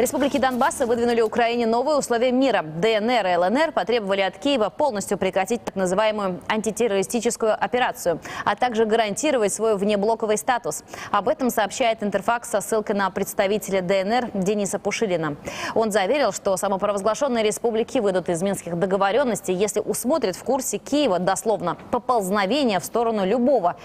Республики Донбасса выдвинули Украине новые условия мира. ДНР и ЛНР потребовали от Киева полностью прекратить так называемую антитеррористическую операцию, а также гарантировать свой внеблоковый статус. Об этом сообщает Интерфакс со ссылкой на представителя ДНР Дениса Пушилина. Он заверил, что самопровозглашенные республики выйдут из минских договоренностей, если усмотрят в курсе Киева дословно поползновение в сторону любого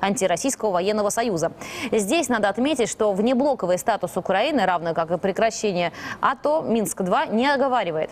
антироссийского военного союза. Здесь надо отметить, что внеблоковый статус Украины, равно как и прекращение а то Минск-2 не оговаривает.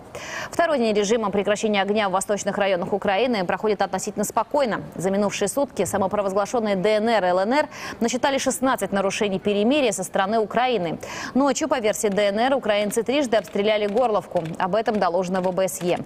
Второй день режима прекращения огня в восточных районах Украины проходит относительно спокойно. За минувшие сутки самопровозглашенные ДНР и ЛНР насчитали 16 нарушений перемирия со стороны Украины. Ночью, по версии ДНР, украинцы трижды обстреляли Горловку. Об этом доложено в ОБСЕ.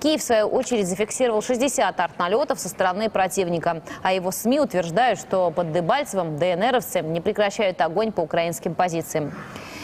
Киев, в свою очередь, зафиксировал 60 артналетов со стороны противника. А его СМИ утверждают, что под Дебальцевым ДНРовцы не прекращают огонь по украинским позициям.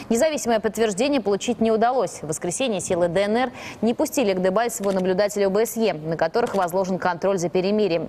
Независимое подтверждение получить не удалось. В воскресенье силы ДНР не пустили к Дебальцеву наблюдателей ОБСЕ, на которых возложен контроль за перемирием.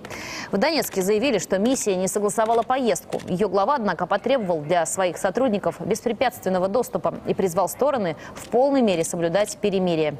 В Донецке заявили, что миссия не согласовала поездку. Ее глава, однако, потребовал для своих сотрудников беспрепятственного доступа и призвал стороны в полной мере соблюдать перемирие.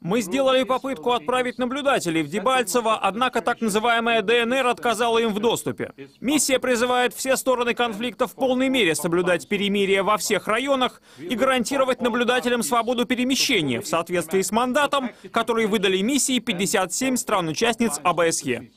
Мы сделали попытку отправить наблюдателей в Дебальцево, однако так называемая ДНР отказала им в доступе. Миссия призывает все стороны конфликта в полной мере соблюдать перемирие во всех районах и гарантировать наблюдателям свободу перемещения в соответствии с мандатом, который выдали миссии 57 стран-участниц АБСЕ.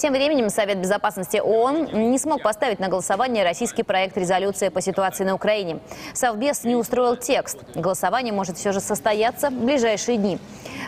Тем временем Совет Безопасности ООН не смог поставить на голосование российский проект резолюции по ситуации на Украине. Совбез не устроил текст. Голосование может все же состояться в ближайшие дни.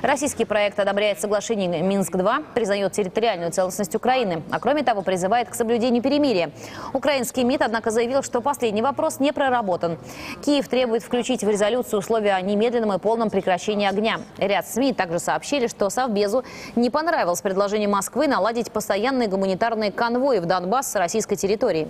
Российский проект одобряет соглашение Минск-2, признает территориальную целостность Украины, а кроме того призывает к соблюдению перемирия. Украинский МИД, однако, заявил, что последний вопрос не проработан. Киев требует включить в резолюцию условия о немедленном и полном прекращении огня. Ряд СМИ также сообщили, что Совбезу не понравилось предложение Москвы наладить постоянные гуманитарные конвои в Донбасс с российской территории.